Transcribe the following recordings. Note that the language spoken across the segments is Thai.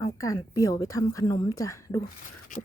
เอาการเปรี้ยวไปทำขนมจ้ะ ดู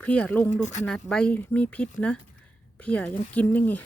เพียลงดูขนาดใบมีพิษนะเพียยังกินอยังงี้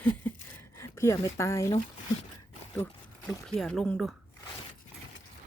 เพียไม่ตายเนาะดูดูเพียลงดู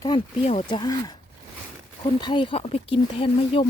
ก้านเปรี้ยวจ้า คนไทยเขาเอาไปกินแทนมะยม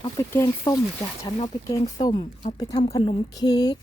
เอาไปแกงส้มจ้ะ ฉันเอาไปแกงส้ม เอาไปทำขนมเค้ก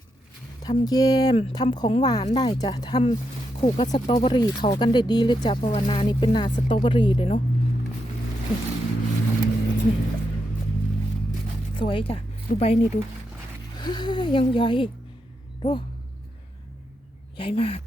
ทำแยมทำของหวานได้จ้ะทำขู่กับสตรอเบอรี่เขากันได้ดีเลยจ้ะเพราะว่านานี่เป็นนาสตรอเบอรี่เลยเนาะ สวยจ้ะ ดูใบนี่ดู ยังใหญ่ดูใหญ่มาก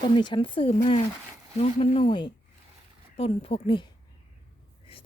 ต้นนี้ฉันซื้อมาเนาะมันหน่อย ต้นพวกนี้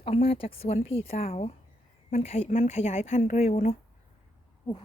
เอามาจากสวนพี่สาว มันขยมันขยายพันธุ์เร็วเนาะโอ้โห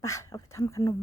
ไปะเอาไปทำขนม